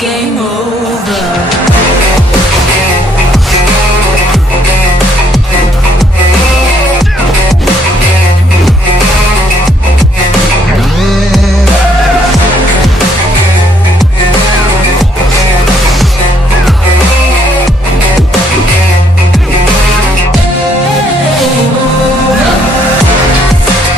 game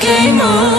game over.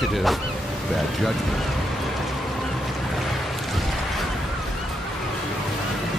Initiative, bad judgment.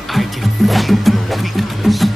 I can feel your weakness.